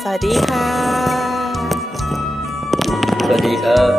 สวัสดีค่ะ สวัสดีครับ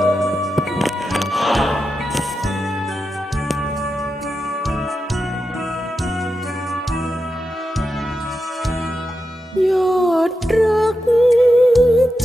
ยอดรัก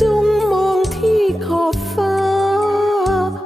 จงมองที่ขอบฟ้า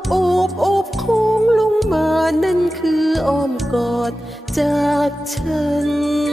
โอบโอบโค้งลงมานั่นคืออ้อมกอดจากฉัน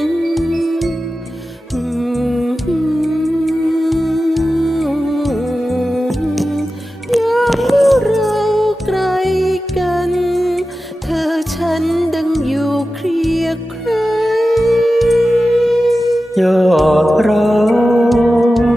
ยอดรั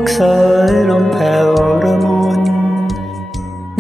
กสายลมแผ่วระมุน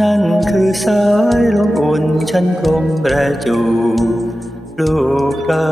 นั่นคือสายลมอุ่นฉันกลมแปรจูลูกไร้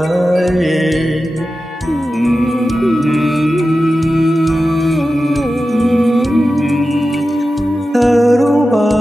เธอรู้บ้า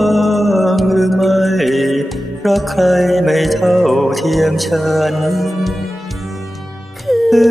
งหรือไม่รักใครไม่เท่าเทียมฉันคื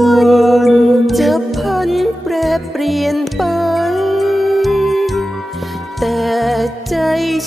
นวัน ใจ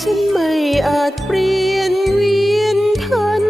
ฉันไม่อาจเปลี่ยนเวียนทัน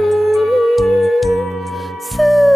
ซื่อ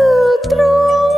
ตรง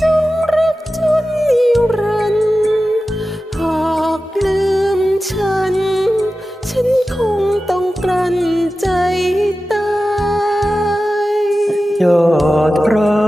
จงรักจนนิรันดร์หากลืมฉัน ฉันคงต้องกลั้นใจตายยอดรัก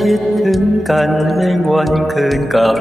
คิดถึงกันในวันคืนกับ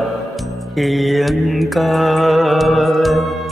เพียงกาย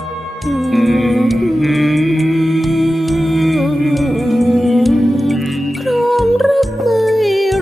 ครองรักไม่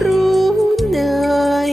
รู้นาย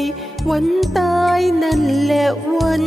วันตายนั่นแหละวัน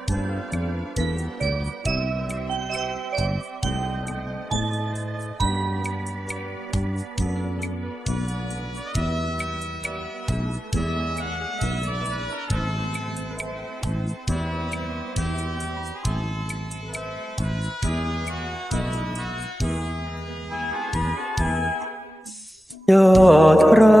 ยอดรั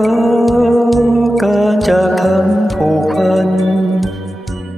กการจากทำผูกพัน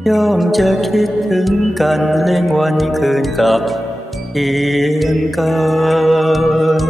ย่อมจะคิดถึงกันในวันคืนกับเพียงกาย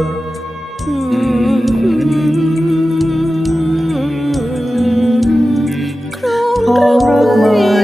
ครองของรักไม่